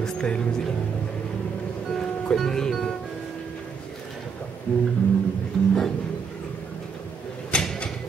Saya muzik Kuat ngeri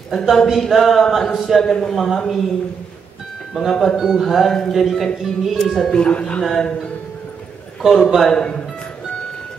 Entah bila manusia akan memahami Mengapa Tuhan jadikan ini satu rutinan Korban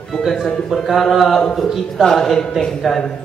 Bukan satu perkara untuk kita entengkan.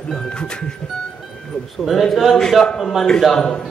Mereka tidak memandang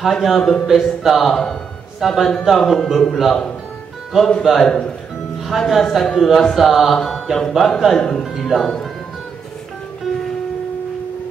Hanya berpesta Saban tahun berulang Korban Hanya satu rasa yang bakal menghilang.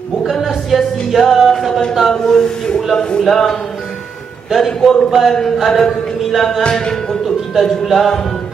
Bukanlah sia-sia saban tahun diulang-ulang. Dari korban ada kegemilangan untuk kita julang.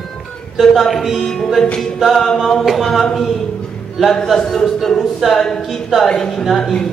Tetapi bukan kita mau memahami Lantas terus-terusan kita dihinai.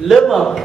Lemah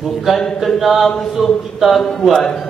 bukan kena musuh kita kuat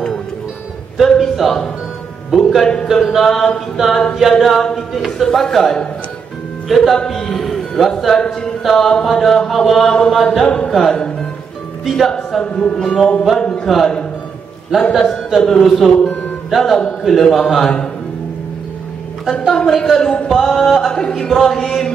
Terpisah. Bukan kerana kita tiada titik sepakat Tetapi rasa cinta pada hawa memadamkan Tidak sanggup mengorbankan Lantas terberusuk dalam kelemahan. Entah mereka lupa akan Ibrahim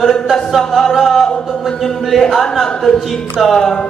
Merentas Sahara untuk menyembelih anak tercipta.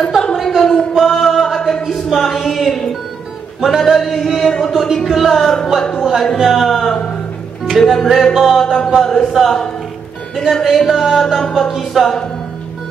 Entah mereka lupa akan Ismail Menada lihir untuk dikelar buat Tuhannya. Dengan reda tanpa resah Dengan rela tanpa kisah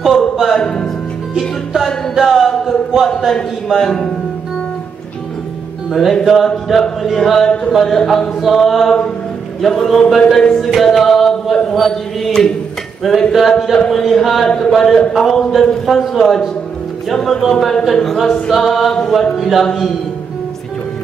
Korban Itu tanda kekuatan iman. Mereka tidak melihat kepada Ansar Yang mengorbankan segala buat muhajirin. Mereka tidak melihat kepada Aus dan Khazraj Yang mengorbankan rasa buat ilahi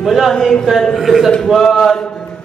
Melahirkan kesatuan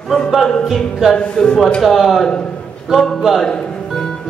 Membangkitkan kekuatan. Korban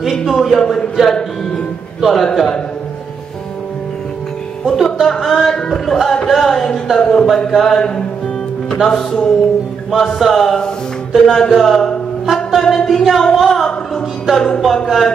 Itu yang menjadi tolakan. Untuk taat perlu ada yang kita korbankan. Nafsu, masa, tenaga Hatta nanti nyawa perlu kita lupakan.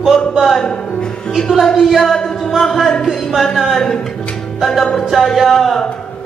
Korban Itulah dia terjemahan keimanan. Tanda percaya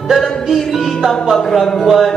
dalam diri tanpa keraguan.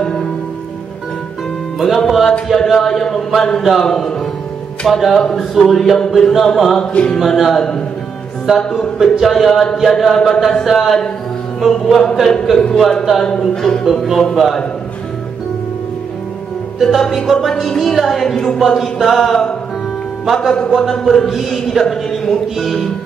Mengapa tiada yang memandang pada usul yang bernama keimanan? Satu percaya tiada batasan Membuahkan kekuatan untuk berkorban. Tetapi korban inilah yang dilupa kita. Maka kekuatan pergi tidak menyelimuti.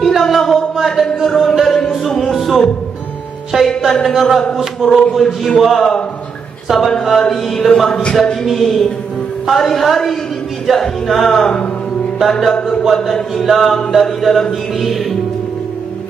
Hilanglah hormat dan gerun dari musuh-musuh Syaitan dengan rakus merogol jiwa. Saban hari lemah dizalimi Hari-hari dipijak hina Tanda kekuatan hilang dari dalam diri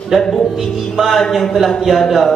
Dan bukti iman yang telah tiada.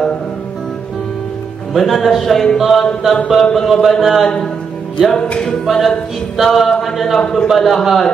Menanda syaitan tanpa pengorbanan Yang hidup pada kita hanyalah pembalahan.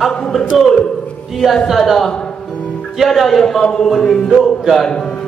Aku betul, dia salah. Tiada yang mahu menundukkan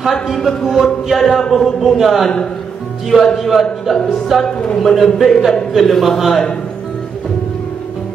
Hati begut tiada berhubungan. Jiwa-jiwa tidak bersatu menerbitkan kelemahan.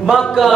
Maka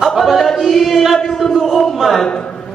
apalagi yang ditunggu umat?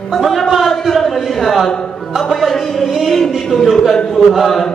Mengapa tidak melihat? Apa yang ingin ditunjukkan Tuhan?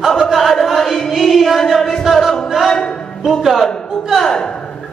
Apakah ada ini hanya pesta tahunan? Bukan. Bukan.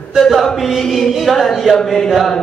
Tetapi inilah dia medan.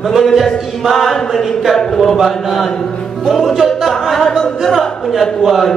Mengejas iman meningkat pengorbanan. Memuncul tahan menggerak penyatuan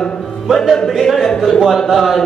Menerbitkan kekuatan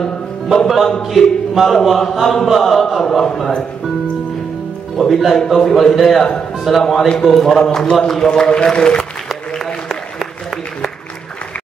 Membangkit marwah hamba ar-Rahman Wabillahi taufiq wal hidayah. Assalamualaikum warahmatullahi wabarakatuh.